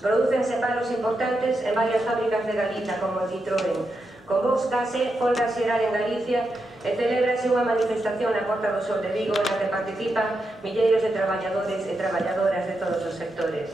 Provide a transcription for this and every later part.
Producense palos importantes en varias fábricas de Galiza, como en Citroën. Convóscase folga xeral en Galicia e celebrase unha manifestación na Porta do Sol de Vigo na que participan milleiros de traballadores e traballadoras de todos os sectores.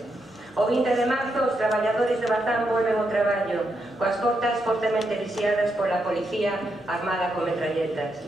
O 20 de marzo, os traballadores de Bazán volven ao traballo, coas portas fortemente vixiadas pola policía armada con metralletas.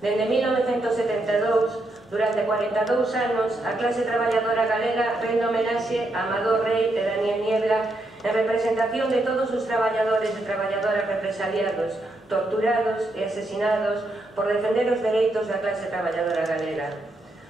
Dende 1972, durante 42 anos, a clase traballadora galega rende homenaxe a Amador Rei e Daniel Niebla en representación de todos os traballadores e traballadoras represaliados, torturados e asesinados por defender os dereitos da clase traballadora galega.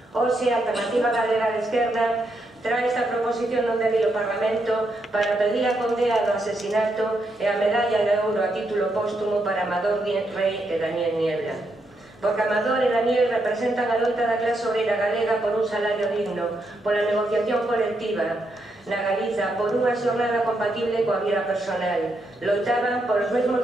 Hoxe, a Alternativa Galega de Esquerda trae esta proposición non débil o Parlamento para pedir a condea do asesinato e a medalla de ouro a título póstumo para Amador Rey e Daniel Niebla. Porque Amador e Daniel representan a loita da clase obrera galega por un salario digno, pola negociación colectiva, na Galiza por unha xornada compatible coa vida personal. Loitaban polos mesmos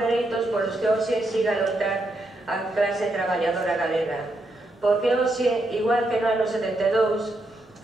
dereitos polos que hoxe siga loitar a clase traballadora galega. Porque hoxe, igual que no ano 72,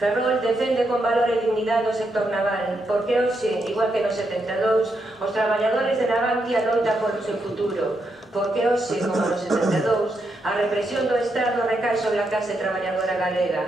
Ferrol defende con valor e dignidade o sector naval, porque hoxe, igual que nos 72, os traballadores de Navantia loitan polo seu futuro, porque hoxe, como nos 72, a represión do Estado recae sobre a clase traballadora galega,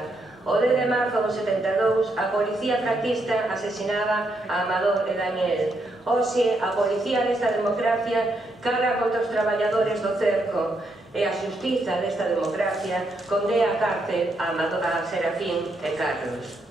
O 10 de marzo do 72, a policía franquista asesinaba a Amador e Daniel. Oxe, a policía desta democracia carga contra os traballadores do cerco e a xustiza desta democracia condea a cárcel a, Amador, a Serafín e Carlos.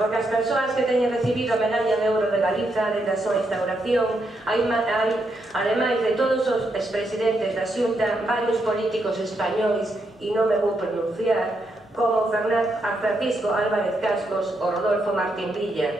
Porque as persoas que teñen recibido a medalla de ouro de Galiza desde a súa instauración, hai, hai ademais de todos os expresidentes da Xunta, varios políticos españois, e non me vou pronunciar, como a Francisco Álvarez Cascos o Rodolfo Martín Villa.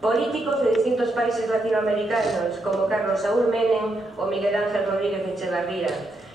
Políticos de distintos países latinoamericanos, como Carlos Saúl Menem o Miguel Ángel Rodríguez Echevarría.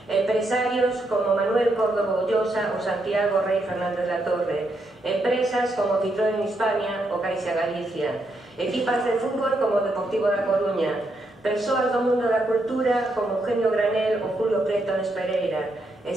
Empresarios como Manuel Córdoba Ollosa o Santiago Rey Fernández la Torre. Empresas como Citroën Hispania o Caixa Galicia. Equipas de fútbol como Deportivo da Coruña. Persoas do mundo da cultura como Eugenio Granel ou Julio Preto Pereira. E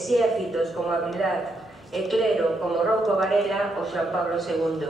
como Habilidad, e clero como Rouco Varela ou San Pablo II.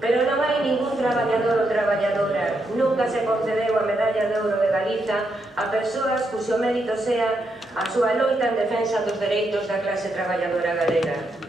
Pero non hai ningún traballador ou traballadora. Nunca se concedeu a medalla de ouro de Galiza a persoas cuxo mérito sea a súa loita en defensa dos dereitos da clase traballadora galega.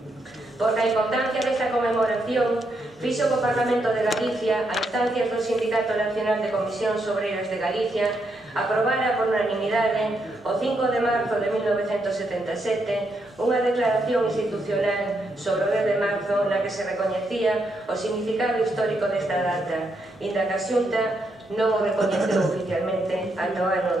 Por a importancia desta conmemoración, fixo co Parlamento de Galicia, a instancias do Sindicato Nacional de Comisións Obreras de Galicia, aprobara por unanimidade o 5 de marzo de 1977 unha declaración institucional sobre o 10 de marzo na que se recoñecía o significado histórico desta data, inda que a Xunta non o recoñeceu oficialmente ata o ano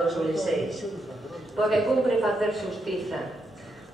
2006. Porque cumpre facer justiza,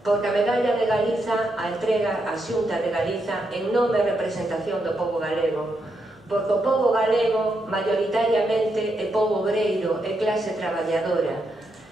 porque a medalla de Galiza a entrega a Xunta de Galiza en nome e representación do povo galego, porque o povo galego maioritariamente é povo obreiro e clase traballadora,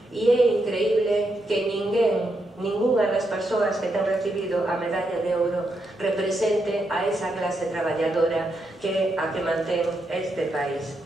e é increíble que ninguén, ninguna das persoas que ten recibido a medalla de ouro represente a esa clase traballadora que a que mantén este país.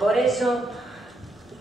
Por eso,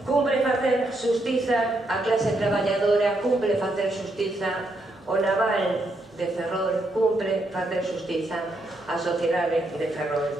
cumpre facer justiza a clase traballadora, cumple facer justiza O naval de Ferrol cumpre facer justiza á sociedade de Ferrol.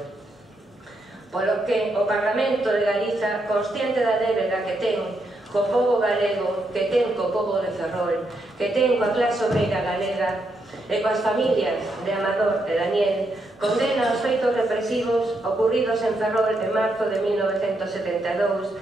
Polo que o Parlamento de Galiza, consciente da débeda que ten co povo galego, que ten co povo de Ferrol, que ten coa clase obreira galega, e coas familias de Amador e Daniel, condena os feitos represivos ocurridos en Ferrol en marzo de 1972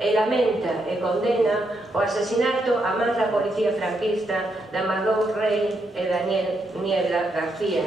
e lamenta e condena o asasinato a mans da policía franquista da Margot Rey e Daniel Niebla García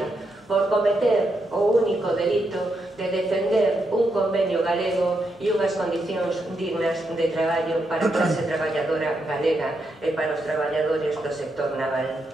por cometer o único delito de defender un convenio galego e unhas condicións dignas de traballo para a clase traballadora galega e para os traballadores do sector naval.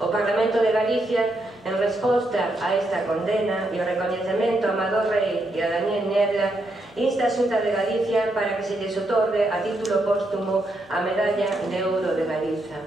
O Parlamento de Galicia, en resposta a esta condena e o recoñecemento a Amador Rey e a Daniel Nebla, insta a Xunta de Galicia para que se lles otorgue a título póstumo a medalla de ouro de Galiza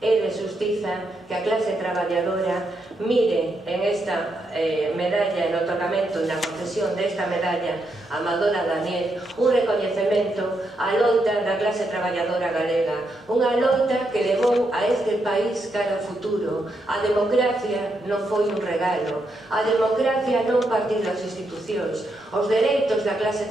e de justiza que a clase traballadora mire en esta eh, medalla, en otorgamento e na concesión desta medalla a Madonna Daniel un recoñecemento á loita da clase traballadora galega. Unha loita que levou a este país cara ao futuro. A democracia non foi un regalo. A democracia non partiu das institucións. Os dereitos da clase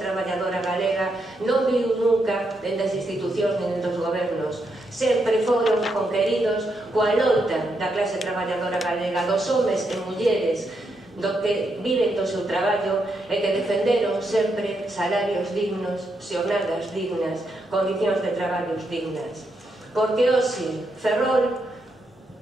traballadora galega non viu nunca dentro das institucións nin dos gobernos sempre foron conqueridos coa loita da clase traballadora galega dos homes e mulleres do que viven do seu traballo e que defenderon sempre salarios dignos, xornadas dignas, condicións de traballos dignas. Porque hoxe Ferrol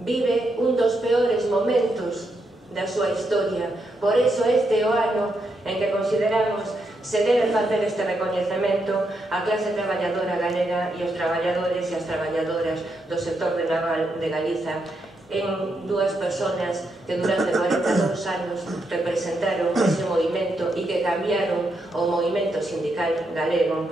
vive un dos peores momentos da súa historia. Por eso este o ano en que consideramos Se debe facer este recoñecemento á clase traballadora galega e aos traballadores e as traballadoras do sector de naval de Galiza en dúas personas que durante 42 anos representaron ese movimento e que cambiaron o movimento sindical galego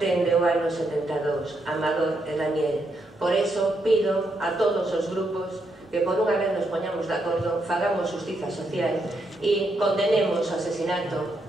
dende o ano 72, Amador e Daniel. Por eso pido a todos os grupos que por unha vez nos poñamos de acordo, fagamos justiza social e condenemos o asesinato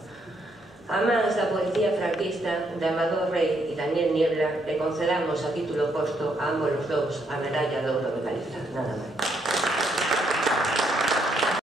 a mans da poesía franquista de Amador Rey e Daniel Niebla le concedamos a título posto a ambos os dous a medalla de ouro de Galiza. Nada máis.